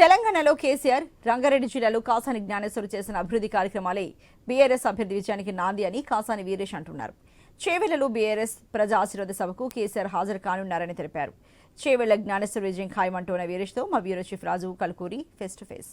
తెలంగాణలో కేసీఆర్ రంగారెడ్డి జిల్లాలో కాసాని జ్ఞానేశ్వరు చేసిన అభివృద్ధి కార్యక్రమాలే బీఆర్ఎస్ అభ్యర్థి విజయానికి నాంది అని కాసాని వీరేష్ అంటున్నారు. చేవెళ్ళలో బీఆర్ఎస్ ప్రజా ఆశీర్వాద సభకు కేసీఆర్ హాజరు కానున్నారని తెలిపారు. చేవెళ్ళ జ్ఞానేశ్వర విజయం ఖాయమంటున్న వీరేష్తో మా bureau chief Raju Kalkuri face to face.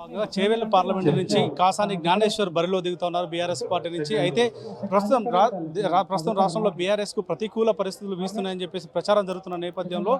భాగంగా చేవెళ్ళ పార్లమెంట్ నుంచి కాసాని జ్ఞానేశ్వర్ బరిలో దిగుతున్నారు బీఆర్ఎస్ పార్టీ నుంచి. అయితే ప్రస్తుతం ప్రస్తుతం రాష్ట్రంలో బీఆర్ఎస్కు ప్రతికూల పరిస్థితులు వీస్తున్నాయని చెప్పేసి ప్రచారం జరుగుతున్న నేపథ్యంలో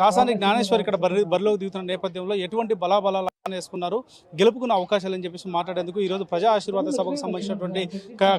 కాసాని జ్ఞానేశ్వర్ ఇక్కడ బరి బరిలోకి దిగుతున్న నేపథ్యంలో ఎటువంటి బలాబలాలు వేసుకున్నారు గెలుపుకున్న అవకాశాలు అని చెప్పేసి మాట్లాడేందుకు ఈరోజు ప్రజా ఆశీర్వాద సభకు సంబంధించినటువంటి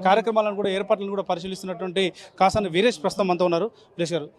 కార్యక్రమాలను కూడా ఏర్పాట్లను కూడా పరిశీలిస్తున్నటువంటి కాసాని వీరేష్ ప్రస్తుతం అంతా ఉన్నారు. వీరేష్ గారు.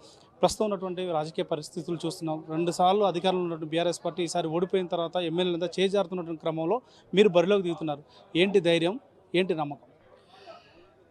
ప్రస్తుతం ఉన్నటువంటి రాజకీయ పరిస్థితులు చూస్తున్నాం. రెండు సార్లు అధికారంలో ఉన్నటువంటి బీఆర్ఎస్ పార్టీ ఈసారి ఓడిపోయిన తర్వాత ఎమ్మెల్యేలంతా చేజారుతున్నటువంటి క్రమంలో మీరు బరిలోకి దిగుతున్నారు. ఏంటి ధైర్యం? ఏంటి నమ్మకం?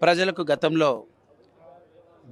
ప్రజలకు గతంలో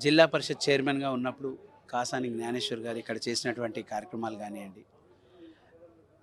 జిల్లా పరిషత్ చైర్మన్గా ఉన్నప్పుడు కాసాని జ్ఞానేశ్వర్ గారు ఇక్కడ చేసినటువంటి కార్యక్రమాలు కానివ్వండి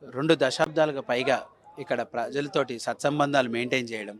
రెండు దశాబ్దాలకు పైగా ఇక్కడ ప్రజలతోటి సత్సంబంధాలు మెయింటైన్ చేయడం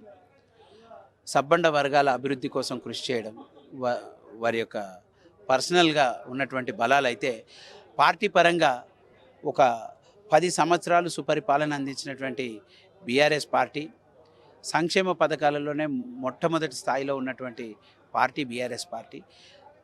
సబ్బండ వర్గాల అభివృద్ధి కోసం కృషి చేయడం వారి యొక్క పర్సనల్గా ఉన్నటువంటి బలాలు అయితే పార్టీ పరంగా ఒక పది సంవత్సరాలు సుపరిపాలన అందించినటువంటి బీఆర్ఎస్ పార్టీ సంక్షేమ పథకాలలోనే మొట్టమొదటి స్థాయిలో ఉన్నటువంటి పార్టీ బీఆర్ఎస్ పార్టీ.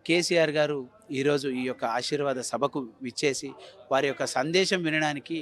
కేసీఆర్ గారు ఈరోజు ఈ యొక్క ఆశీర్వాద సభకు విచ్చేసి వారి యొక్క సందేశం వినడానికి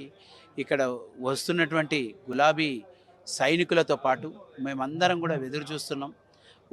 ఇక్కడ వస్తున్నటువంటి గులాబీ సైనికులతో పాటు మేమందరం కూడా ఎదురు చూస్తున్నాం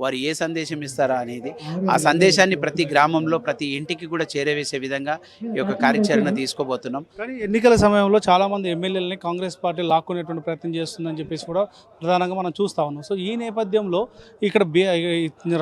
వారు ఏ సందేశం ఇస్తారా అనేది ఆ సందేశాన్ని ప్రతి గ్రామంలో ప్రతి ఇంటికి కూడా చేరవేసే విధంగా ఈ యొక్క కార్యాచరణ తీసుకోబోతున్నాం. కానీ ఎన్నికల సమయంలో చాలా మంది ఎమ్మెల్యేలని కాంగ్రెస్ పార్టీ లాక్కునేటువంటి ప్రయత్నం చేస్తుందని చెప్పేసి కూడా ప్రధానంగా మనం చూస్తా ఉన్నాం. సో ఈ నేపథ్యంలో ఇక్కడ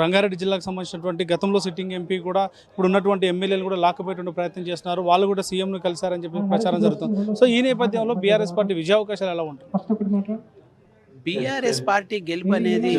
రంగారెడ్డి జిల్లాకు సంబంధించినటువంటి గతంలో సిట్టింగ్ ఎంపీ కూడా ఇప్పుడు ఉన్నటువంటి ఎమ్మెల్యేలు కూడా లాక్కుపోయేటువంటి ప్రయత్నం చేస్తున్నారు. వాళ్ళు కూడా సీఎంను కలిశారని చెప్పి ప్రచారం జరుగుతుంది. సో ఈ నేపథ్యంలో బీఆర్ఎస్ పార్టీ విజయావకాశాలు ఎలా ఉంటాయి? బీఆర్ఎస్ పార్టీ గెలుపు అనేది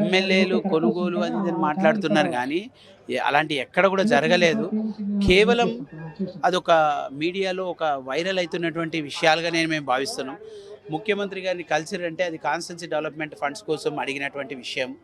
ఎమ్మెల్యేలు కొనుగోలు అది అని మాట్లాడుతున్నారు కానీ అలాంటి ఎక్కడ కూడా జరగలేదు. కేవలం అదొక మీడియాలో ఒక వైరల్ అవుతున్నటువంటి విషయాలుగా నేను మేము భావిస్తున్నాం. ముఖ్యమంత్రి గారిని కలిసిరంటే అది కాన్స్టెన్సీ డెవలప్మెంట్ ఫండ్స్ కోసం అడిగినటువంటి విషయం.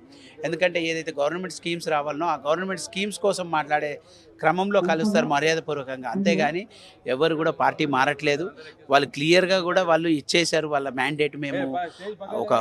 ఎందుకంటే ఏదైతే గవర్నమెంట్ స్కీమ్స్ రావాలనో ఆ గవర్నమెంట్ స్కీమ్స్ కోసం మాట్లాడే క్రమంలో కలుస్తారు మర్యాదపూర్వకంగా. అంతేగాని ఎవరు కూడా పార్టీ మారట్లేదు. వాళ్ళు క్లియర్గా కూడా వాళ్ళు ఇచ్చేశారు వాళ్ళ మ్యాండేట్ మేము ఒక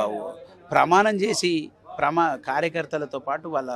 ప్రమాణం చేసి ప్రమా కార్యకర్తలతో పాటు వాళ్ళ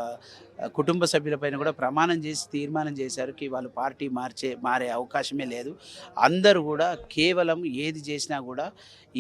కుటుంబ సభ్యులపైన కూడా ప్రమాణం చేసి తీర్మానం చేశారు కి వాళ్ళు పార్టీ మార్చే మారే అవకాశమే లేదు. అందరూ కూడా కేవలం ఏది చేసినా కూడా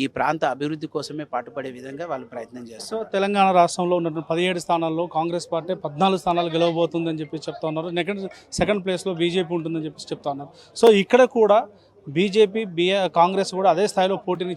ఈ ప్రాంత అభివృద్ధి కోసమే పాటుపడే విధంగా వాళ్ళు ప్రయత్నం సో చేస్తారు తెలంగాణ రాష్ట్రంలో ఉన్నటువంటి పదిహేడు స్థానాల్లో కాంగ్రెస్ పార్టీ పద్నాలుగు స్థానాలు గెలవబోతుందని చెప్పి చెప్తా ఉన్నారు. నెక్స్ట్ సెకండ్ ప్లేస్లో బీజేపీ ఉంటుందని చెప్పి చెప్తా ఉన్నారు. సో ఇక్కడ కూడా బీజేపీ బిఆర్ కాంగ్రెస్ కూడా అదే స్థాయిలో పోటీని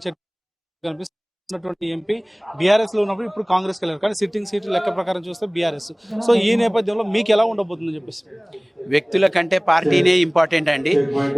ఉన్నటువంటి ఎంపీ బీఆర్ఎస్లో ఉన్నప్పుడు ఇప్పుడు కాంగ్రెస్ వెళ్ళారు. కానీ సిట్టింగ్ సీట్ లెక్క ప్రకారం చూస్తే బీఆర్ఎస్. సో ఈ నేపథ్యంలో మీకు ఎలా ఉండబోతుందని చెప్పేసి. వ్యక్తుల కంటే పార్టీనే ఇంపార్టెంట్ అండి.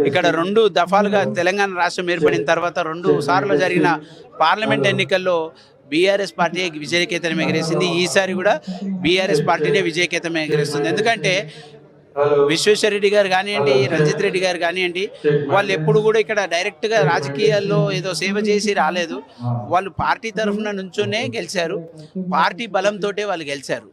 ఇక్కడ రెండు దఫాలుగా తెలంగాణ రాష్ట్రం ఏర్పడిన తర్వాత రెండు సార్లు జరిగిన పార్లమెంట్ ఎన్నికల్లో బీఆర్ఎస్ పార్టీ విజయకేతనం ఎగిరేసింది. ఈసారి కూడా బీఆర్ఎస్ పార్టీనే విజయకేతనం ఎగరేస్తుంది. ఎందుకంటే విశ్వేశ్వరరెడ్డి గారు కానివ్వండి రంజిత్ రెడ్డి గారు కానివ్వండి వాళ్ళు ఎప్పుడు కూడా ఇక్కడ డైరెక్ట్గా రాజకీయాల్లో ఏదో సేవ చేసి రాలేదు. వాళ్ళు పార్టీ తరఫున నుంచోనే గెలిచారు. పార్టీ బలంతో వాళ్ళు గెలిచారు.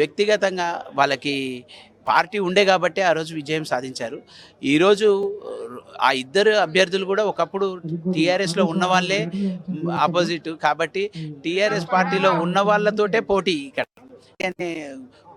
వ్యక్తిగతంగా వాళ్ళకి పార్టీ ఉండే కాబట్టి ఆ రోజు విజయం సాధించారు. ఈరోజు ఆ ఇద్దరు అభ్యర్థులు కూడా ఒకప్పుడు టీఆర్ఎస్లో ఉన్న వాళ్ళే ఆపోజిట్ కాబట్టి టీఆర్ఎస్ పార్టీలో ఉన్న వాళ్ళతోటే పోటీ ఇక్కడ.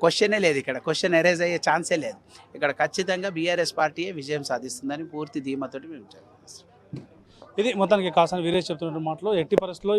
క్వశ్చనే లేదు ఇక్కడ క్వశ్చన్ ఎరేజ్ అయ్యే ఛాన్సే లేదు ఇక్కడ ఖచ్చితంగా బీఆర్ఎస్ పార్టీయే విజయం సాధిస్తుందని పూర్తి ధీమాతోటి మేము చెప్పేస్తాం. ఇది మొత్తానికి కాసాని వీరేష్ చెప్తున్నటువంటి మాటలు. ఎట్టి పరిస్థితుల్లో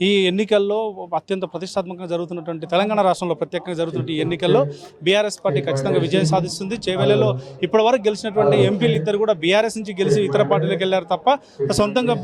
ఈ- ఎన్నికల్లో అత్యంత ప్రతిష్టాత్మకంగా జరుగుతున్నటువంటి తెలంగాణ రాష్ట్రంలో ప్రత్యేకంగా జరుగుతున్న ఈ ఎన్నికల్లో బీఆర్ఎస్ పార్టీ ఖచ్చితంగా విజయం సాధిస్తుంది. చేవెళ్ళలో ఇప్పటి వరకు గెలిచినటువంటి ఎంపీలు ఇద్దరు కూడా బీఆర్ఎస్ నుంచి గెలిచి ఇతర పార్టీలకు వెళ్ళారు తప్ప సొంతంగా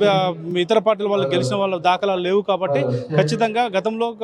ఇతర పార్టీల వాళ్ళు గెలిచిన వాళ్ళ దాఖలాలు లేవు కాబట్టి ఖచ్చితంగా గతంలో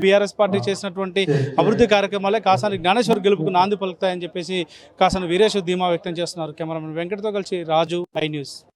బీఆర్ఎస్ పార్టీ చేసినటువంటి అభివృద్ధి కార్యక్రమాలే కాసాని జ్ఞానేశ్వర్ గెలుపుకు నాంది పలుకుతాయని చెప్పేసి కాసాని వీరేష్ ధీమా వ్యక్తం చేస్తున్నారు. కెమెరామెన్ వెంకటతో కలిసి రాజు ఐ న్యూస్.